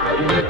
I'm